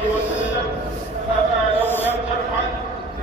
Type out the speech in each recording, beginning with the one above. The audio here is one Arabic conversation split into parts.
عليه لو لم تفعل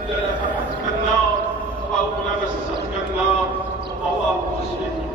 للفحتك النار أو لمستك النار رواه مسلم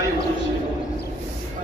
أيها المسلمون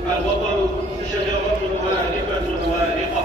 الوطن شجرة هادفة وارقة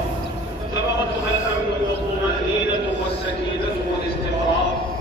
ثمرتها الأمن والطمأنينة والسكينة والاستقرار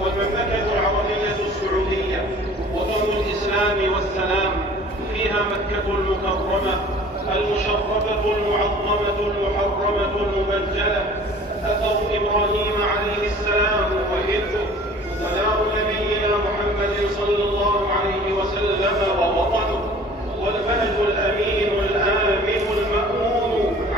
والمملكة العربية السعودية وطن الإسلام والسلام فيها مكة المكرمة. المشرفة المعظمة المحرمة المبجلة أثر إبراهيم عليه السلام وحلفه ودار نبينا محمد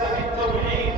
بالتوحيد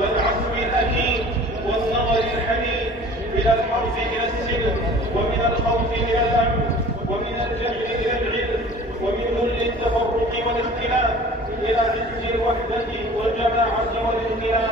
والعزم الأكيد والنظر الحديد من الحرب إلى السلم ومن الخوف إلى الأمن ومن الجهل إلى العلم ومن ذل التفرق والاختلاف إلى عز الوحدة والجماعة والائتلاف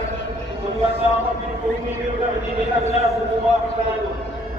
ثم سار في الحكم من أبناؤه وأحفاده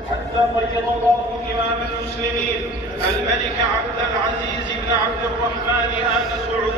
حتى قيض الله إمام المسلمين. الملك عبد العزيز بن عبد الرحمن آل سعود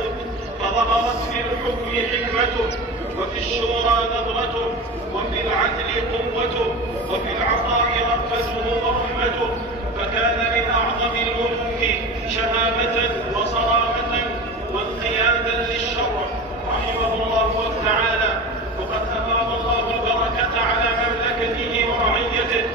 فظهرت في الحكم حكمته وفي الشورى نظرته وفي العدل قوته وفي العطاء رأفته ورحمته. فكان من أعظم الملوك شهامة وصرامة وانقيادا للشرع رحمه الله تعالى. وقد أفاض الله البركة على مملكته ورعيته.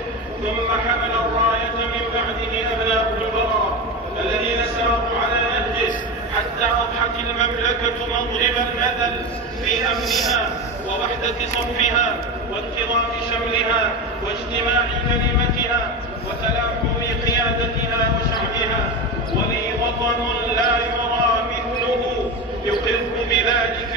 ثم حمل الراية من بعده أبناؤه البررة الذين ساروا على نهجه حتى أضحت المملكة مضرب المثل في أمنها ووحدة صفها وانتظام شملها واجتماع كلمتها وتلاحم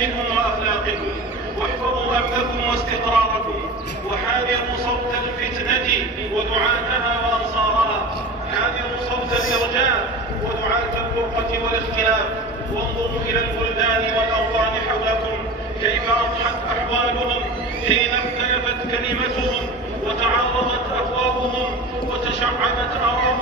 وقيمكم وأخلاقكم واحفظوا أمنكم واستقراركم وحاذروا صوت الفتنة ودعاتها وأنصارها. حاذروا صوت الإرجاء ودعاة الفرقة والاختلاف. وانظروا إلى البلدان والأوطان حولكم كيف أضحت أحوالهم حين اختلفت كلمتهم وتعارضت أهواؤهم وتشعبت آراؤهم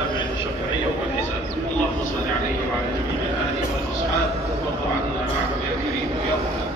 النافع الشافعي والحساب. اللهم صل عليه وعلى جميع الآل والأصحاب وارض عنا معهم يا كريم يا رحمن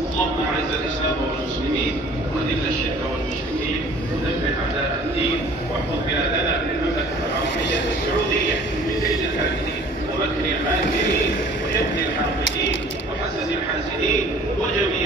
اللهم أعز الإسلام والمسلمين واذل الشرك والمشركين ودمر أعداء الدين واحفظ بلادنا في المملكه العربية السعودية من كيد الكافرين ومكر الماكرين وحفظ الحاقدين وحسد الحاسدين وجميع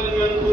Holy Man